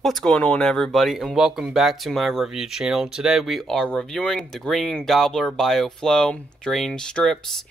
What's going on everybody and welcome back to my review channel. Today we are reviewing the Green Gobbler BioFlow drain strips.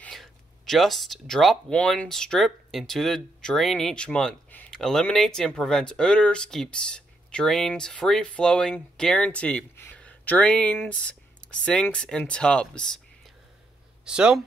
Just drop one strip into the drain each month. Eliminates and prevents odors, keeps drains free flowing, guaranteed. Drains, sinks, and tubs. So,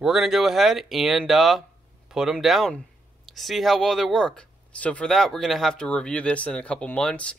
we're going to go ahead and uh, put them down. See how well they work. So for that, we're going to have to review this in a couple months.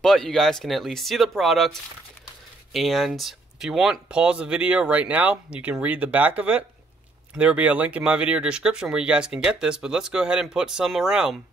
But you guys can at least see the product. And if you want, pause the video right now. You can read the back of it. There will be a link in my video description where you guys can get this. But let's go ahead and put some around.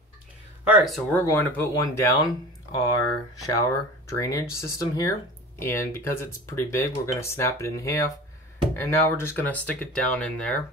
Alright, so we're going to put one down our shower drainage system here. And because it's pretty big, we're going to snap it in half. And now we're just going to stick it down in there.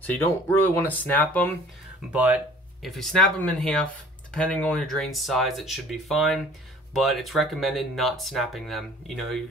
So you don't really want to snap them, but if you snap them in half, depending on your drain size, it should be fine. But it's recommended not snapping them. You know,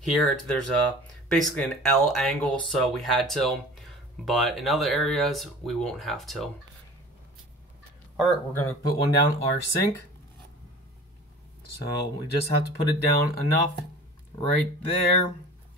here there's a basically an L angle, so we had to. But in other areas, we won't have to. All right, we're gonna put one down our sink. So we just have to put it down enough right there,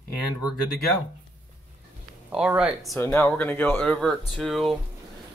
and we're good to go. All right, so now we're gonna go over to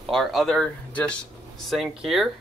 our other dish sink here.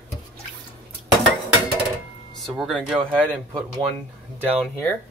So we're gonna go ahead and put one down here.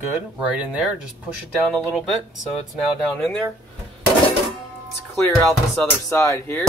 Good, right in there. Just push it down a little bit so it's now down in there. Let's clear out this other side here.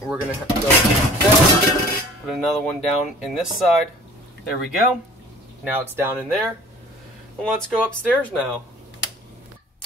We're gonna go put another one down in this side. There we go. Now it's down in there. Let's go upstairs now.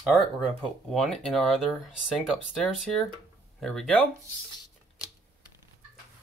All right, we're gonna put one in our other sink upstairs here. There we go.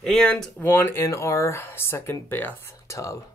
And one in our second bathtub.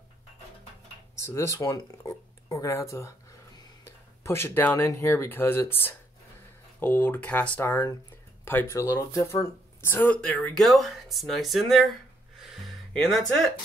So this one, we're gonna have to push it down in here because it's old cast iron. Pipes are a little different. So there we go. It's nice in there. And that's it.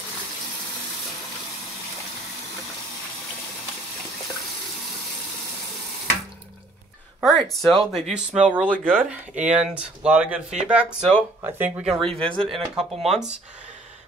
Alright, so they do smell really good and a lot of good feedback, so I think we can revisit in a couple months.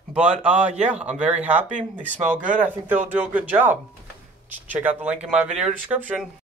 But uh, yeah, I'm very happy. They smell good. I think they'll do a good job. Check out the link in my video description.